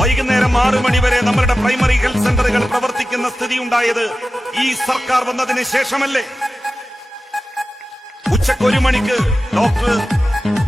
വൈകുന്നേരം ആറു മണിവരെ നമ്മളുടെ പ്രൈമറി ഹെൽത്ത് സെന്ററുകൾ പ്രവർത്തിക്കുന്ന സ്ഥിതി ഉണ്ടായത് ഈ സർക്കാർ വന്നതിന് ശേഷമല്ലേ? ഉച്ചയ്ക്ക് ഒരു മണിക്ക് ഡോക്ടർ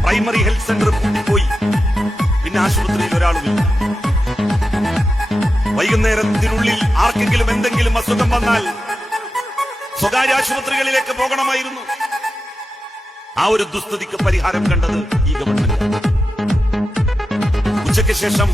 പ്രൈമറി ഹെൽത്ത് സെന്റർ പോയി. പിന്നെ ആശുപത്രിയിൽ ഒരാളുമില്ല. വൈകുന്നേരത്തിനുള്ളിൽ ആർക്കെങ്കിലും എന്തെങ്കിലും അസുഖം വന്നാൽ സ്വകാര്യ ആശുപത്രികളിലേക്ക് പോകണമായിരുന്നു. ആ ഒരു ദുസ്ഥിതിക്ക് പരിഹാരം കണ്ടത് ഈ ഗവൺമെന്റ് ഉച്ചയ്ക്ക് ശേഷം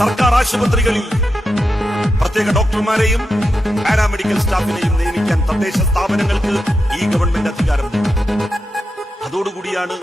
സർക്കാർ ആശുപത്രികളിൽ പ്രത്യേക ഡോക്ടർമാരെയും പാരാമെഡിക്കൽ സ്റ്റാഫിനെയും നിയമിക്കാൻ തദ്ദേശ സ്ഥാപനങ്ങൾക്ക് ഈ ഗവൺമെന്റ് അധികാരം. അതോടുകൂടിയാണ്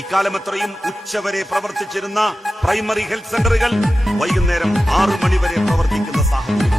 ഇക്കാലം അത്രയും ഉച്ചവരെ പ്രവർത്തിച്ചിരുന്ന പ്രൈമറി ഹെൽത്ത് സെന്ററുകൾ വൈകുന്നേരം ആറു മണിവരെ പ്രവർത്തിക്കുന്ന സാഹചര്യം.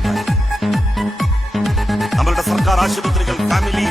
നമ്മളുടെ സർക്കാർ ആശുപത്രികൾ ഫാമിലി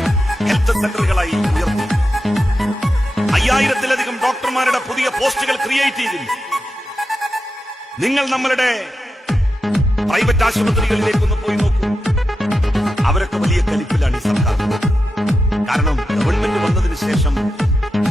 ഹെൽത്ത് സെന്ററുകളായി ഉയർത്തി അയ്യായിരത്തിലധികം ഡോക്ടർമാരുടെ പുതിയ പോസ്റ്റുകൾ ക്രിയേറ്റ് ചെയ്തില്ല നിങ്ങൾ നമ്മളുടെ പ്രൈവറ്റ് ആശുപത്രികളിലേക്ക് ഒന്ന് പോയി നോക്കൂ. അവരൊക്കെ വലിയ കലിപ്പിലാണ് ഈ സർക്കാർ. കാരണം ഗവൺമെന്റ് വന്നതിന് ശേഷം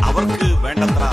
അവർക്ക് വേണ്ടത്ര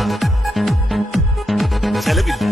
ചെലവില്ല.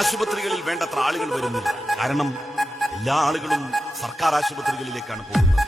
ആശുപത്രികളിൽ വേണ്ടത്ര ആളുകൾ വരുന്നില്ല. കാരണം എല്ലാ ആളുകളും സർക്കാർ ആശുപത്രികളിലേക്കാണ് പോകുന്നത്.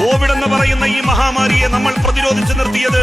കോവിഡ് എന്ന് പറയുന്ന ഈ മഹാമാരിയെ നമ്മൾ പ്രതിരോധിച്ചു നിർത്തിയത്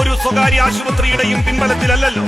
ഒരു സ്വകാര്യ ആശുപത്രിയുടെയും പിൻബലത്തിലല്ലല്ലോ.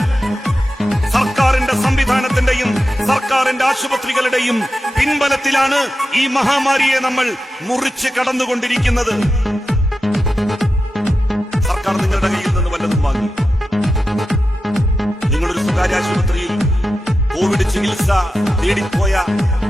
സർക്കാരിന്റെ ആശുപത്രികളുടെയും പിൻബലത്തിലാണ് ഈ മഹാമാരിയെ നമ്മൾ മുറിച്ച് കടന്നുകൊണ്ടിരിക്കുന്നത്. സർക്കാർ നിങ്ങളുടെ കയ്യിൽ നിന്ന് വല്ലതും വാങ്ങി. നിങ്ങളൊരു സ്വകാര്യ ആശുപത്രിയിൽ കോവിഡ് ചികിത്സ തേടിപ്പോയ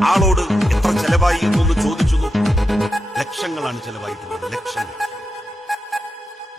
ആളോട് എത്ര ചെലവായി എന്നൊന്ന് ചോദിച്ചു ലക്ഷങ്ങളാണ് ചെലവായിട്ടുള്ളത്. ലക്ഷങ്ങൾ.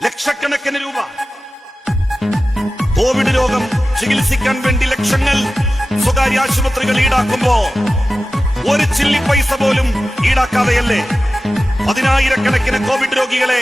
ലക്ഷക്കണക്കിന് രൂപ. കോവിഡ് രോഗം ചികിത്സിക്കാൻ വേണ്ടി ലക്ഷങ്ങൾ സ്വകാര്യ ആശുപത്രികൾ ഈടാക്കുമ്പോ ഒരു ചില്ലി പൈസ പോലും ഈടാക്കാതെയല്ലേ? പതിനായിരക്കണക്കിന് കോവിഡ് രോഗികളെ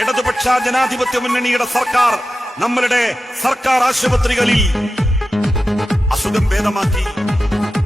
ഇടതുപക്ഷ ജനാധിപത്യ മുന്നണിയുടെ സർക്കാർ നമ്മളുടെ സർക്കാർ ആശുപത്രികളിൽ അസുഖം ഭേദമാക്കി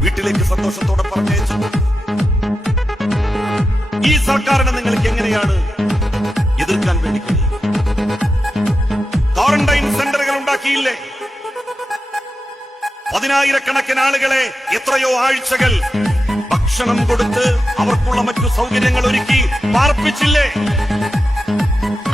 വീട്ടിലേക്ക് സന്തോഷത്തോടെ പറഞ്ഞയച്ചു. ഈ സർക്കാരിനെ നിങ്ങൾക്ക് എങ്ങനെയാണ് എതിർക്കാൻ വേണ്ടി കഴിയും പതിനായിരക്കണക്കിന് ആളുകളെ എത്രയോ ആഴ്ചകൾ ഭക്ഷണം കൊടുത്ത് അവർക്കുള്ള മറ്റു സൗകര്യങ്ങൾ ഒരുക്കി പാർപ്പിച്ചില്ലേ?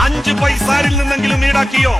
അഞ്ച് പൈസാരിൽ നിന്നെങ്കിലും ഈടാക്കിയോ?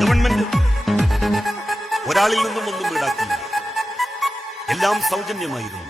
ഗവൺമെന്റ് ഒരാളിൽ നിന്നും ഒന്നും ഈടാക്കിയില്ല. എല്ലാം സൗജന്യമായിരുന്നു.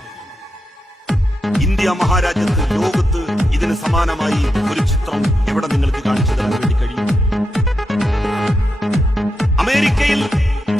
ഇന്ത്യ മഹാരാജ്യത്ത് ലോകത്ത് ഇതിന് സമാനമായി ഒരു ചിത്രം എവിടെ നിങ്ങൾക്ക് കാണിച്ചു തരാൻ വേണ്ടി കഴിയും? അമേരിക്കയിൽ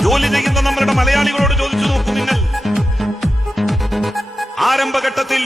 ജോലി ചെയ്യുന്ന നമ്മളുടെ മലയാളികളോട് ചോദിച്ചു നോക്കൂ നിങ്ങൾ. ആരംഭഘട്ടത്തിൽ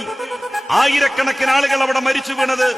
ആയിരക്കണക്കിന് ആളുകൾ അവിടെ മരിച്ചു വീണത്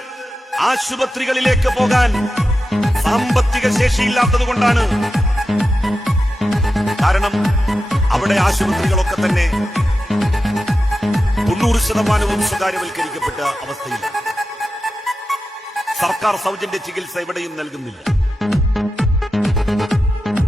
ആശുപത്രികളിലേക്ക് പോകാൻ സാമ്പത്തിക ശേഷിയില്ലാത്തത് കൊണ്ടാണ്. കാരണം അവിടെ ആശുപത്രികളൊക്കെ തന്നെ തൊണ്ണൂറ് ശതമാനവും സ്വകാര്യവൽക്കരിക്കപ്പെട്ട അവസ്ഥയിൽ സർക്കാർ സൗജന്യ ചികിത്സ എവിടെയും നൽകുന്നില്ല.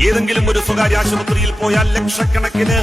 ഏതെങ്കിലും ഒരു സ്വകാര്യ ആശുപത്രിയിൽ പോയാൽ ലക്ഷക്കണക്കിന്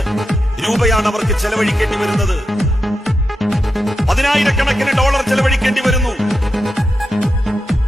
രൂപയാണ് അവർക്ക് ചെലവഴിക്കേണ്ടി വരുന്നത്. പതിനായിരക്കണക്കിന് ഡോളർ ചെലവഴിക്കേണ്ടി വരുന്നു.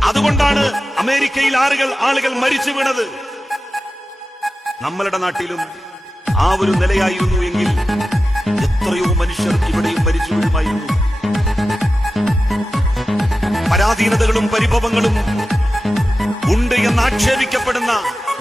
അതുകൊണ്ടാണ് അമേരിക്കയിൽ ആളുകൾ ആളുകൾ മരിച്ചു വീണത്. നമ്മളുടെ നാട്ടിലും ആ ഒരു നിലയായിരുന്നു എങ്കിൽ എത്രയോ മനുഷ്യർ ഇവിടെയും മരിച്ചു വീഴുമായിരുന്നു. പരാധീനതകളും പരിഭവങ്ങളും ഉണ്ട് എന്ന് ആക്ഷേപിക്കപ്പെടുന്ന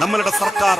നമ്മളുടെ സർക്കാർ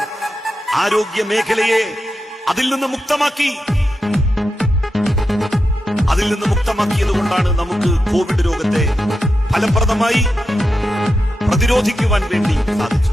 ആരോഗ്യ മേഖലയെ അതിൽ നിന്ന് മുക്തമാക്കി. അതിൽ നിന്ന് മുക്തമാക്കിയത് കൊണ്ടാണ് നമുക്ക് കോവിഡ് രോഗത്തെ ഫലപ്രദമായി പ്രതിരോധിക്കുവാൻ വേണ്ടി സാധിച്ചു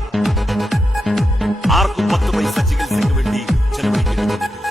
ആർക്കും പത്ത് പൈസ ചികിത്സയ്ക്ക് വേണ്ടി ചെലവഴിക്കേണ്ടി വന്നിട്ടില്ല.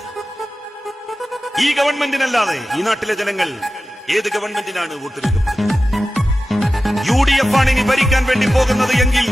ഈ ഗവൺമെന്റിനല്ലാതെ ഈ നാട്ടിലെ ജനങ്ങൾ ഏത് ഗവൺമെന്റിനാണ് വോട്ട് രേഖപ്പെടുത്തുന്നത്? യു ഡി എഫ് ആണ് ഇനി ഭരിക്കാൻ വേണ്ടി പോകുന്നത് എങ്കിൽ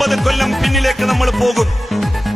അമ്പത് കൊല്ലം പിന്നിലേക്ക് നമ്മൾ പോകും.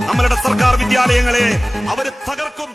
നമ്മളുടെ സർക്കാർ വിദ്യാലയങ്ങളെ അവർ തകർക്കും.